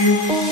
Música